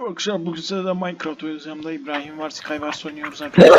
Arkadaşlar bugün sırada Minecraft oynuyoruz. Yanımda İbrahim var, Skywars oynuyoruz arkadaşlar.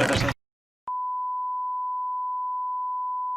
arkadaşlar.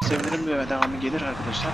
Sevinirim ve devamı gelir arkadaşlar.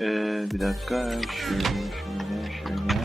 Ee, bir dakika. Şöyle, şöyle, şöyle.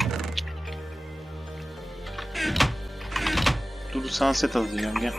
Dur sunset alacağım gel.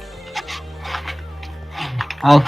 Al.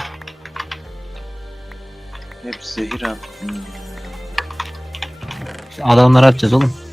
Hep zehir attım. Adamları atacağız oğlum.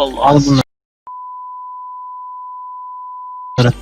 Allah Al. Pardon.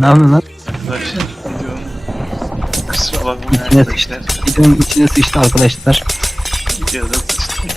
Ne yapıyorsun lan? Arkadaşlar video. Kusura bakmayın İçine arkadaşlar. Videonun içine sıçtı arkadaşlar. Videoda sıçtım.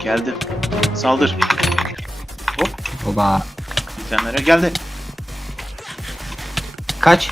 Geldi. Saldır. Oba. Bitenlere geldi. Kaç?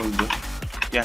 Öldü. Gel.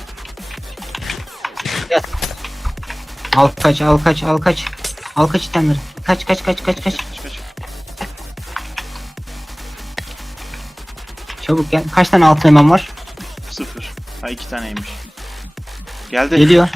Al kaç al kaç al kaç. Al kaç itemleri. Kaç kaç kaç kaç kaç. Kaç kaç. Çabuk gel. Kaç tane altın hemen var? Sıfır. Ha iki taneymiş. Geldi. Geliyor.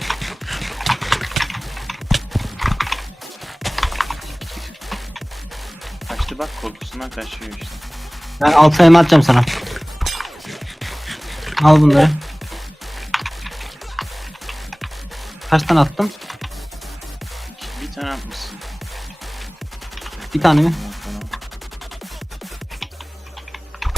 Bak korkusundan kaçıyor işte. Ben altın elma atacağım sana. Al bunları. Kaç tane attım? Bir tane atmışsın. Bir tane mi?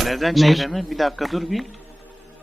Alevden Ne? çehre mi? Bir dakika dur bir.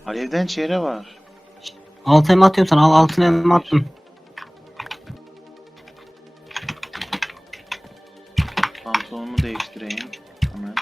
Alevden çehre var. Altın elma atıyorum sana. Al altın elma attım. Pantolonumu değiştireyim. Hemen.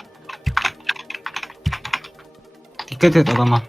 Dikkat et adama.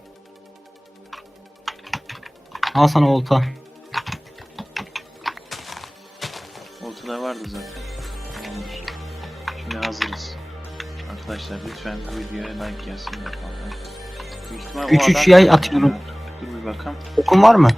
Al sana olta. Ortada vardı zaten. Tamamdır. Şimdi hazırız. Arkadaşlar lütfen bu videoya like gelsin de falan. Büyük ihtimal o Üç üç adam- yay atıyorum. Dur bir bakalım. Okun var mı?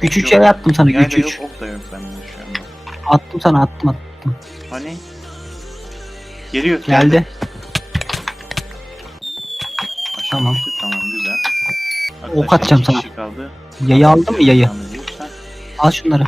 Güç üç Yok. yay attım sana. Güç da yok, üç. ok da yok bende şu anda. Attım sana attım attım. Hani? Geliyor. Geldi. Aşağı Tamam. düştü, Tamam güzel. Arkadaşlar, atacağım iki sana. kişi kaldı. Yayı aldın mı yayı? Devam Al şunları.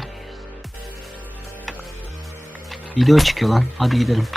Video çıkıyor lan. Hadi gidelim.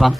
Lan.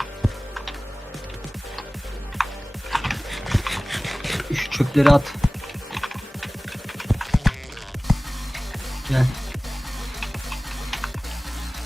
Şu çöpleri at. Gel.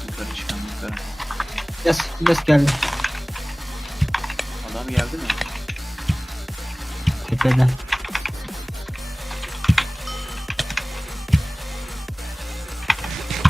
Yukarı çıkan yukarı. Yes, yes geldi. Adam geldi mi? Tepede.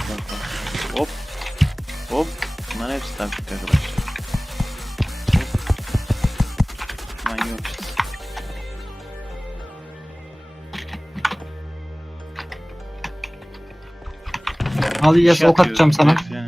Bak bak. Hop. Hop. Bunların hepsi taktik arkadaşlar. İşte. Al yes ok atacağım sana. Yani.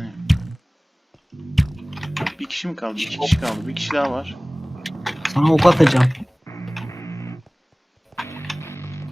Bir kişi mi kaldı? İki kişi kaldı. Bir kişi daha var. Sana ok atacağım.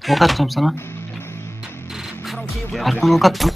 Ok atacağım sana. Arkana ok attım.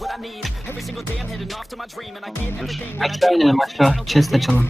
Aşağı inelim aşağı. Chest açalım.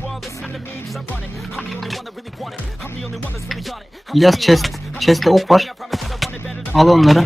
İlyas chest. Chest'te ok var. Al onları.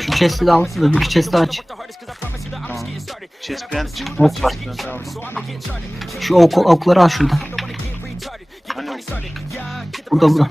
Şu chest'i de al. Öbür chest'i aç. Chest çıktı. Ok var. Şu ok, okları al şurada. Hani oklar? Burada burada.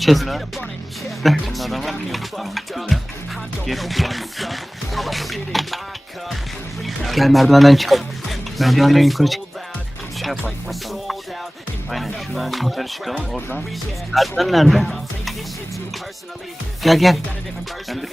Chest. Bunlar. Adamı mı yok? Tamam. Güzel. Gel. Merdivenden çıkalım. Merdivenden yukarı çık. Şey yapalım. Bakalım. Aynen. Şuradan yukarı çıkalım. Oradan. Merdiven nerede? Gel gel. Ben de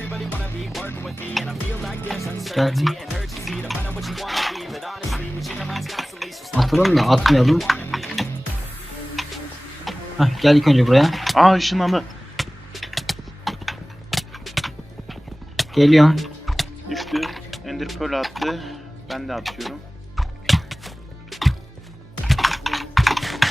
bir tur atalım. Gel. Atalım da atmayalım. Hah, gel ilk önce buraya. Aa ışınlandı. Geliyorum. Düştü. Ender Pearl attı. Ben de atıyorum.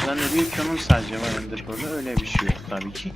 Zannediyor ki sadece var Ender Pearl'ü. Öyle bir şey yok tabii ki.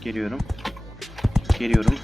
Geliyorum. Geliyorum.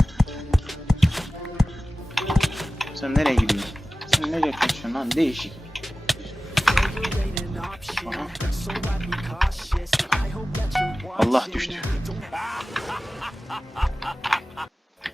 Sen nereye gidiyorsun? Sen nereye kaçıyorsun lan? Değişik. Allah düştü.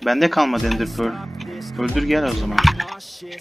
Bende kalmadı Ender Pearl. Öldür gel o zaman.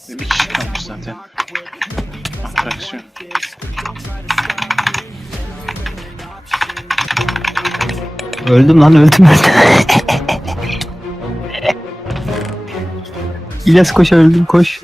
Bir kişi kalmış zaten. Atraksiyon. Öldüm lan öldüm öldüm. İlyas koş öldüm koş.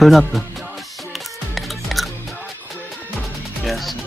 Böyle atla. Gelsin.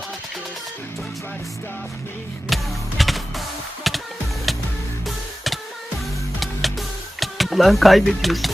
Lan kaybediyorsun.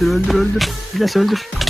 öldür öldür öldür. İlyas öldür.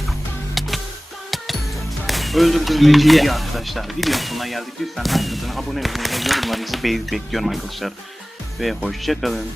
Öldürdüm İyi. ve GG arkadaşlar. Videonun sonuna geldik. Lütfen like atın, abone olmayı ve yorumlarınızı be- bekliyorum arkadaşlar. Ve hoşçakalın.